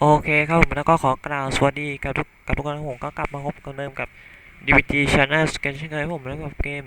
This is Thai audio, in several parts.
โอเคครับผมแล้วก็ขอกล่าวสวัสดีกับทุกกับทุกคนนะครับผมก็กลับมาพบกันเดิมกับ DVT Channel กันเช่นเคยผมแล้วกับเกม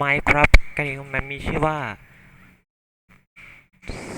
Minecraft กันอีกมันมีชื่อว่า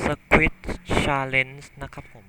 Squid Challenge นะครับผม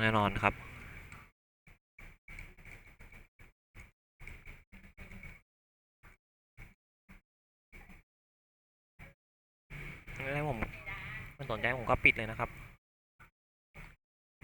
แน่นอนครับ แล้วผมไม่สนใจผมก็ปิดเลยนะครับ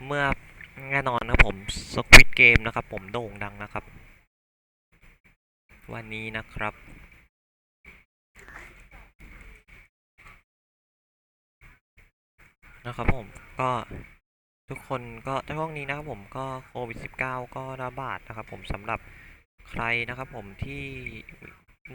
เมื่อแน่นอนนะครับผม Squid Game นะครับ ผมโด่งดังนะครับ วันนี้นะครับนะครับผมก็ ทุกคนก็ในช่วงนี้นะครับผมก็โควิด -19 ก็ระบาดนะครับผมสำหรับใครนะครับผมที่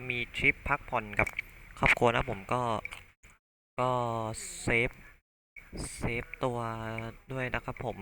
มีทริปพักผ่อนกับครอบครัวนะครับผมก็ก็เซฟเซฟตัวด้วยนะครับผม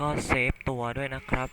ก็เซฟตัวด้วยนะครับ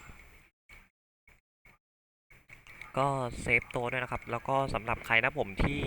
ก็เซฟตัวด้วยนะครับ แล้วก็สำหรับใครนะผมที่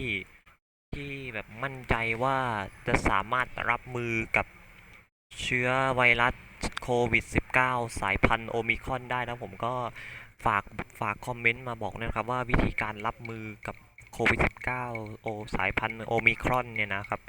ที่แบบมั่นใจว่าจะสามารถรับมือกับเชื้อไวรัสโควิด -19 สายพันธุ์โอมิครอนได้นะผมก็ฝากฝากคอมเมนต์มาบอกนะครับว่าวิธีการรับมือกับโควิด -19 โอสายพันธุ์โอมิครอนเนี่ยนะครับ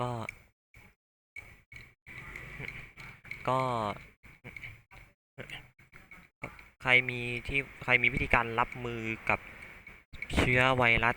ก็ ก็ใครมีที่ใครมีวิธีการรับมือกับเชื้อไวรัส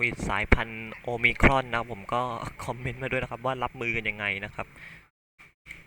วิดสายพันธุ์โอมิครอนนะผมก็คอมเมนต์มาด้วยนะครับ ว่ารับมือกันยังไงนะครับ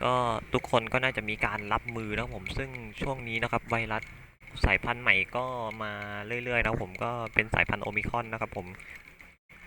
ก็ทุกคนก็น่าจะมีการรับมือนะผมซึ่งช่วงนี้นะครับ ไวรัสสายพันธุ์ใหม่ก็มาเรื่อยๆนะผมก็เป็นสายพันธุ์โอมิครอนนะครับผม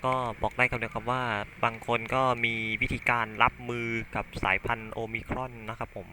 ก็บอกได้คำเดียวครับว่าบางคนก็มีวิธีการรับมือกับสายพันธุ์โอมิครอนนะครับผม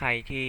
ใครที่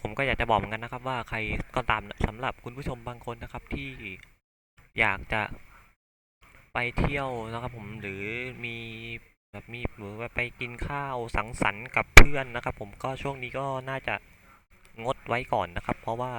ผมก็อยากจะบอกเหมือนกันนะครับ ว่าใครก็ตามสำหรับคุณผู้ชมบางคนนะครับ ที่อยากจะไปเที่ยวนะครับ ผมหรือมีแบบมีหรือว่าไปกินข้าวสังสรรค์กับเพื่อนนะครับ ผมก็ช่วงนี้ก็น่าจะงดไว้ก่อนนะครับ เพราะว่า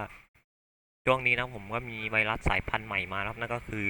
ช่วงนี้นะผมก็มีไวรัสสายพันธุ์ใหม่มาแล้วนั่นก็คือ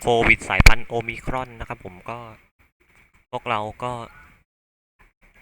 โควิดสายพันธุ์โอมิครอนนะครับ ผมก็พวกเราก็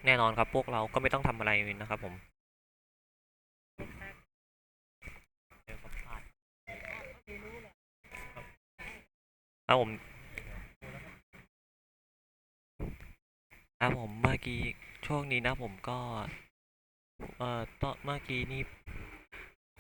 แน่นอนครับ พวกเราก็ไม่ต้องทำอะไรนะครับผมครับผมครับผมเมื่อกี้ช่วงนี้นะผมก็เอ่อตอนเมื่อกี้นี้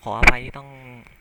ขออภัยที่ต้อง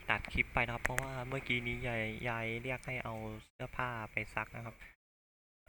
ตัดคลิปไปนะครับ เพราะว่าเมื่อกี้นี้ยายยายเรียกให้เอาเสื้อผ้าไปซักนะครับ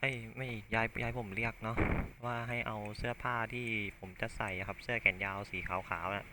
เอ้ไม่ยายยายผมเรียกเนาะว่าให้เอาเสื้อผ้าที่ผมจะใส่ครับเสื้อแขนยาวสีขาวๆนะ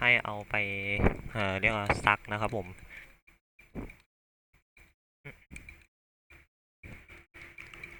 ให้เอาไปเอ่อเรียกว่าซักนะครับผม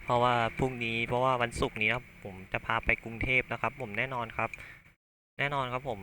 เพราะว่าพรุ่งนี้เพราะว่าวันศุกร์นี้นะครับผมจะพาไปกรุงเทพนะครับ ผมแน่นอนครับ แน่นอนครับผม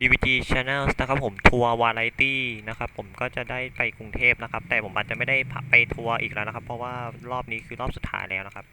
DVG Channel นะครับผมทัวร์วาไรตี้นะครับผมก็จะได้ไปกรุงเทพนะครับ แต่ผมอาจจะไม่ได้พาไปทัวร์อีกแล้วนะครับ เพราะว่ารอบนี้คือรอบสุดท้ายแล้วนะครับ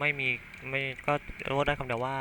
ไม่มีไม่ก็รู้ได้คำเดียวว่า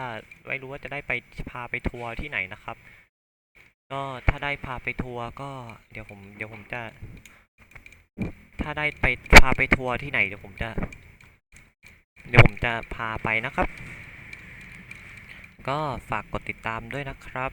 ไม่รู้ว่าจะได้ไปพาไปทัวร์ที่ไหนนะครับ ก็ถ้าได้พาไปทัวร์ก็เดี๋ยวผมเดี๋ยวผมจะ ถ้าได้ไปพาไปทัวร์ที่ไหนเดี๋ยวผมจะ เดี๋ยวผมจะพาไปนะครับ ก็ฝากกดติดตามด้วยนะครับ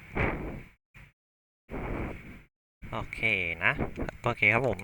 โอเคนะ โอเคครับผม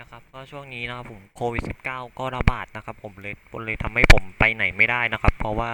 นะครับก็ช่วงนี้นะครับผมโควิด -19 ก็ระบาดนะครับ ผมเลยเลยทำให้ผมไปไหนไม่ได้นะครับ เพราะว่า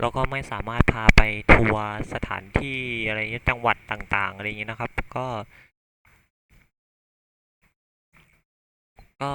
เราก็ไม่สามารถพาไปทัวร์สถานที่อะไรเงี้จังหวัดต่างๆอะไรอย่างเงี้นะครับ ก็ ก็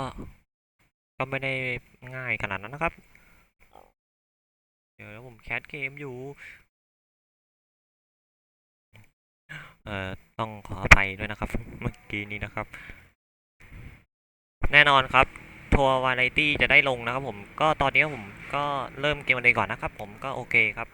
ก็ไม่ได้ง่ายขนาดนั้นนะครับ เดี๋ยวผมแคสเกมอยู่ เอ่อ ต้องขออภัยด้วยนะครับ เมื่อกี้นี้นะครับ แน่นอนครับทัวร์วาไรตี้จะได้ลงนะครับ ผม ก็ตอนนี้ผมก็เริ่มเกมกันเลยก่อนนะครับ ผมก็โอเคครับ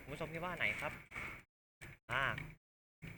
คุณผู้ชมคิดว่าไหนครับ อ่า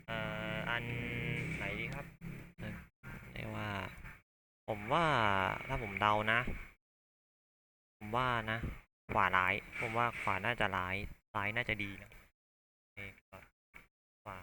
เอ่อ อันไหนดีครับเอ่อเรียกว่า ผมว่าถ้าผมเดานะ ผมว่านะ ขวาร้าย ผมว่าขวาน่าจะร้ายซ้ายน่าจะดีนะครับขวา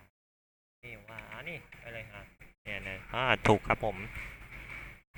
นี่ว่าอ่านี่ไปเลยครับเนี่ยเนี่ยอ่าถูกครับผม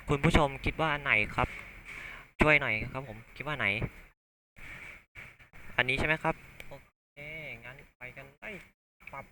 คุณผู้ชมคิดว่าไหนครับ ช่วยหน่อยครับผม คิดว่าไหน อันนี้ใช่ไหมครับ โอเค งั้นไปกันไปปรับ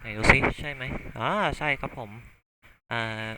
ไหนดูซิใช่ไหมอ่าใช่ครับผมอ่า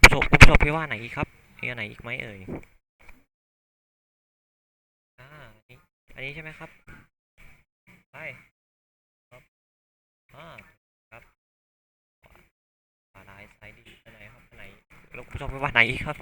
ผู้ชมคุณผู้ชมคิดว่าไหนอีกครับมีอันไหนอีกไหมเอ่ย อันนี้ใช่ไหมครับไปครับอ่าครับขวาร้ายซ้ายดีอันไหนครับอันไหนแล้วคุณผู้ชมคิดว่าไหนครับ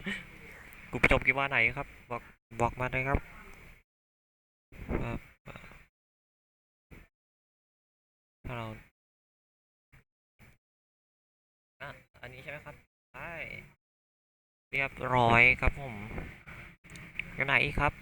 คุณผู้ชมคิดว่าไหนครับบอกบอกมาเลยครับครับถ้าเราอะอันนี้ใช่ไหมครับใช่เรียบร้อยครับผมอยู่ไหนอีกครับ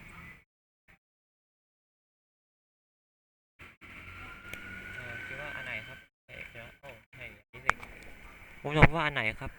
เออคิดว่าอันไหนครับเอ้ยเดี๋ยวโอ้ใช่อันนี้สิ ผมชมว่าอันไหนครับ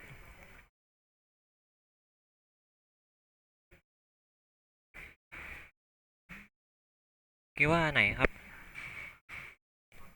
คิดว่าอันไหนครับ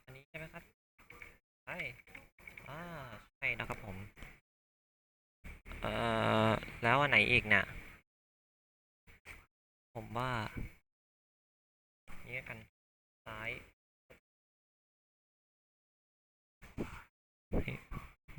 อันนี้ใช่ไหมครับใช่อ่าใช่นะครับผม เอ่อ แล้วอันไหนอีกเนี่ยผมว่า นี่กัน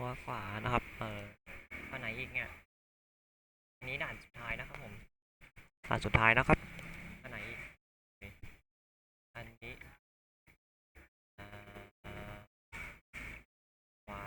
เพราะว่าขวานะครับ เอ่ออันไหนอีกเนี่ยอันนี้ด่านสุดท้ายนะครับผมด่านสุดท้ายนะครับอันไหนอีกอันนี้อ่าอ่าขวา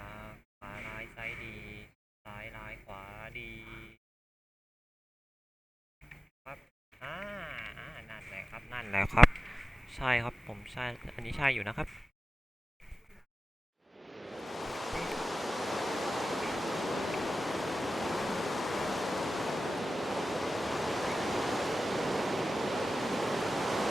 ขวาร้ายซ้ายดีซ้ายร้ายขวาดีครับอ่าอ่านั่นแหละครับนั่นแหละครับ ใช่ครับผมใช่อันนี้ใช่อยู่นะครับ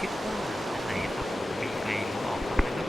คิดว่าอันไหนครับมีใครรู้ออกบ้างไหมครับ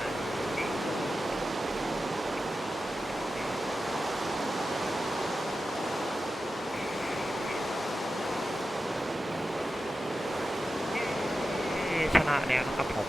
อันนี้เย้ชนะ แล้วนะครับผม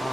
ก็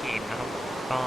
เกมนะครับผมก็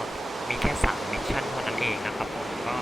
มีแค่สามมิชชั่นเท่านั้นเองนะครับผมก็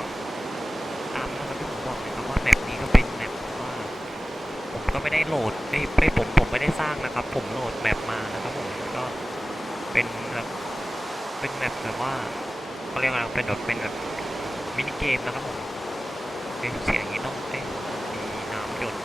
ตามนะครับที่ผมบอกเลยครับว่าแมปนี้ก็เป็นแมปว่า ผมก็ไม่ได้โหลดไม่ไม่ผมผมไม่ได้สร้างนะครับ ผมโหลดแมปมานะครับผมก็เป็นแบบเป็นแมปแบบว่าเขาเรียกว่าอะไรเป็นแบบเป็นแบบ มินิเกมนะครับผมเอ๊ะเสียงอย่างนี้ต้องเอ๊ะมีน้ำหยด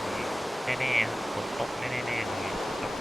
แน่ๆฝนตกแน่ๆเลยครับ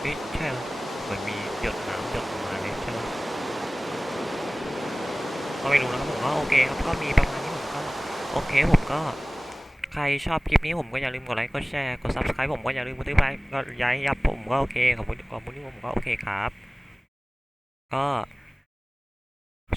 เฮ้ยใช่เหมือนมีหยดน้ำหยดมาเลยใช่ไหมก็ไม่รู้นะครับผมก็โอเคครับก็มีประมาณนี้ผมก็โอเคผมก็ใครชอบคลิปนี้ผมก็อย่าลืมกดไลค์กดแชร์กด subscribe ผมก็อย่าลืมกดติดไลค์ก็ย้ายยับผมก็โอเคขอบคุณขอบคุณที่ผมก็โอเคครับ ก็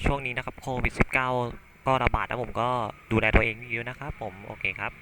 ช่วงนี้นะครับโควิด -19 ก็ระบาดนะผมก็ดูแลตัวเองอยู่นะครับผม โอเคครับ